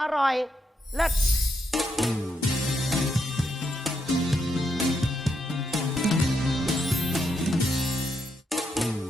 อร่อยเลิศ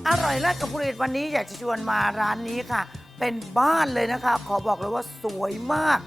อร่อยเลิศกับผลิตวันนี้อยากจะชวนมาร้านนี้ค่ะ เป็นบ้านเลยนะคะ ขอบอกเลยว่าสวยมาก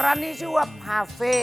ร้านนี้ชื่อว่าพาเฟ่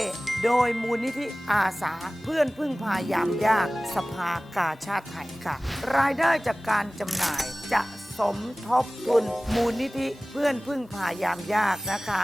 โดยมูลนิธิอาสาเพื่อนพึ่งพายามยากสภากาชาติไทยค่ะ รายได้จากการจำหน่ายจะสมทบทุนมูลนิธิเพื่อนพึ่งพายามยากนะคะ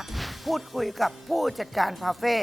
พูดคุยกับผู้จัดการพาเฟ่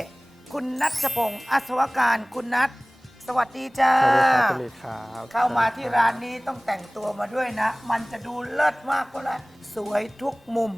คุณนัทพงศ์อัศวการคุณนัทสวัสดีจ้าสวัสดีครับคุณลีครับเข้ามาที่ร้านนี้ต้องแต่งตัวมาด้วยนะ มันจะดูเลิศมากก็แล้วสวยทุกมุม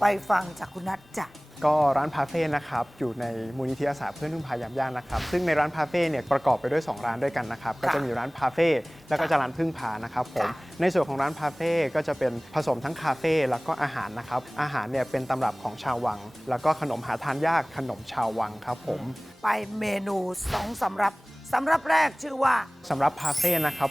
ไปฟังจากคุณนัทจ้ะก็ร้านพาเฟ่นะครับอยู่ในมูลนิธิอาสาเพื่อนพึ่งพายามย่างนะครับซึ่งในร้านพาเฟ่เนี่ยประกอบไปด้วย 2 ร้านด้วยกันนะครับก็จะมีร้านพาเฟ่แล้วก็จะร้านพึ่งพานะครับผมค่ะในส่วนของร้านพาเฟ่ก็จะเป็นผสมทั้งคาเฟ่แล้วก็อาหารนะครับอาหารเนี่ยเป็นตำรับของชาววัง แล้วก็ขนมหาทานยากขนมชาววังครับผม ไปเมนูสองสำรับ สำรับแรกชื่อว่า สำหรับพาเฟ่นะครับ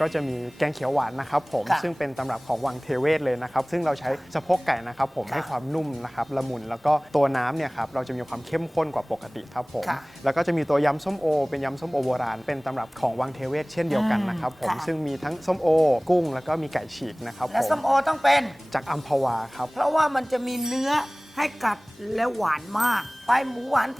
ก็จะมีแกงเขียวหวานนะครับผมค่ะซึ่งเป็นตำรับของวังเทเวศเลยนะครับ ซึ่งเราใช้สะโพกไก่นะครับผมค่ะให้ความนุ่มนะครับละมุนแล้วก็ตัวน้ำเนี่ยครับเราจะมีความเข้มข้นกว่าปกติครับผมค่ะแล้วก็จะมีตัวยำส้มโอ เป็นยำส้มโอโบราณเป็นตำรับของวังเทเวศเช่นเดียวกันนะครับผมค่ะ ซึ่งมีทั้งส้มโอ กุ้ง แล้วก็มีไก่ฉีกนะครับและผส้มมโอต้องเป็น จากอัมพวาครับ เพราะว่ามันจะมีเนื้อ ให้กัดและหวานมาก ไปหมูหวาน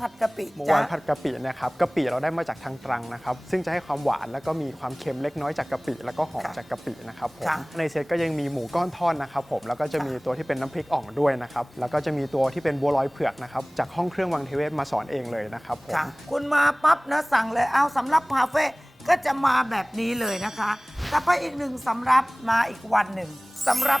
ผัดกะปิหมูจ้ะหวานผัดกะปิเนะครับกะปิเราได้มาจากทางตรังนะครับ ซึ่งจะให้ความหวานแล้วก็มีความเค็มเล็กน้อยจากกะปิ แล้วก็หอมค่ะจากกะปินะครับผมค่ะในเซตก็ยังมีหมูก้อนทอดนะครับผมแล้วก็จะมีตัวที่เป็นน้ำพริกอ่องด้วยนะครับแล้วก็จะมีตัวที่เป็นบัวลอยเผือกนะครับจากห้องเครื่องวังเทเวศมาสอนเองเลยนะครับผม ค่ะคุณมาปั๊บนะสั่งเลยเอาสำรับพาเฟ่ก็จะมาแบบนี้เลยนะคะ แต่ไปอีกหนึ่งสำรับมาอีกวันหนึ่ง สำรับ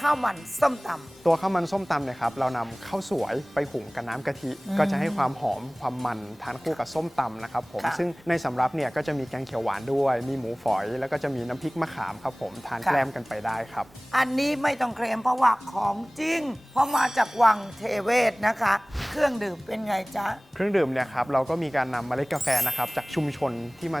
ข้าวมันส้มตำ ตัวข้าวมันส้มตำเนี่ยครับเรานำข้าวสวยไปหุงกับน้ำกะทิ ก็จะให้ความหอมความมันทานคู่กับส้มตำนะครับผมค่ะซึ่งในสำรับเนี่ยก็จะมีแกงเขียวหวานด้วย มีหมูฝอย แล้วก็จะมีน้ำพริกมะขามครับผมทานค่ะ แกล้มกันไปได้ครับ อันนี้ไม่ต้องเคลมเพราะว่าของจริง เพราะมาจากวังเทเวศนะคะ เครื่องดื่มเป็นไงจ๊ะ เครื่องดื่มเนี่ยครับเราก็มีการนำเมล็ดกาแฟนะครับจากชุมชนที่มา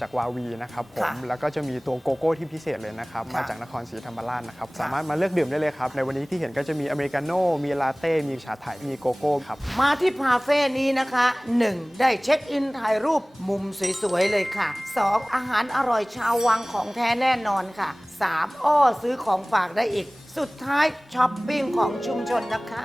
จากวาวีนะครับผมค่ะแล้วก็จะมีตัวโกโก้ที่พิเศษเลยนะครับค่ะมาจากนครศรีธรรมราชนะครับค่ะสามารถมาเลือกดื่มได้เลยครับ ในวันนี้ที่เห็นก็จะมีอเมริกาโน่ มีลาเต้ มีชาไทยมีโกโก้ครับ มาที่พาเฟ่นี้นะคะ 1. ได้เช็คอินถ่ายรูปมุมสวยๆเลยค่ะ 2. อาหารอร่อยชาววังของแท้แน่นอนค่ะ 3. อ้อซื้อของฝากได้อีก สุดท้ายช้อปปิ้งของชุมชนนะคะ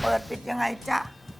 เปิดปิดยังไงจ๊ะ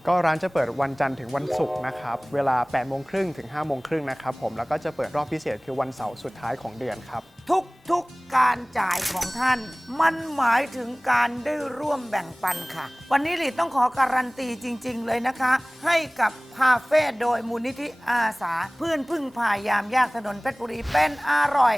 ก็ร้านจะเปิดวันจันทร์ถึงวันศุกร์นะครับ เวลา 8 โมงครึ่งถึง 5 โมงครึ่งนะครับผม แล้วก็จะเปิดรอบพิเศษคือวันเสาร์สุดท้ายของเดือนครับ ทุกทุกๆการจ่ายของท่าน มันหมายถึงการได้ร่วมแบ่งปันค่ะ วันนี้หลีต้องขอการันตีจริง ๆ เลยนะคะ ให้กับพาเฟ่โดยมูลนิธิอาสา เพื่อนพึ่งพายามยากถนนเพชรบุรีเป็นอร่อย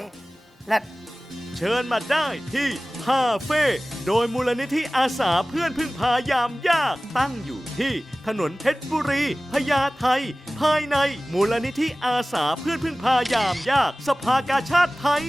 และเชิญมาได้ที่ คาเฟ่ โดยมูลนิธิอาสาเพื่อนพึ่งพายามยาก ตั้งอยู่ที่ถนนเพชรบุรี พญาไท ภายในมูลนิธิอาสาเพื่อนพึ่งพายามยาก สภากาชาติไทย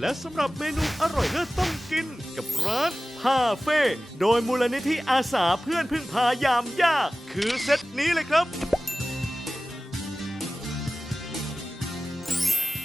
และสำหรับเมนูอร่อยเลิศต้องกินกับร้านพาเฟ่ โดยมูลนิธิอาสาเพื่อนพึ่งพายามยาก คือเซตนี้เลยครับ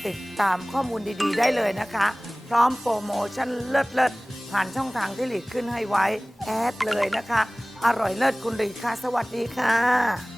ติดตามข้อมูลดีๆ ได้เลยนะคะ พร้อมโปรโมชั่นเลิศๆผ่านช่องทางที่หลีกขึ้นให้ไว้ แอดเลยนะคะ อร่อยเลิศคุณหลีค่ะ สวัสดีค่ะ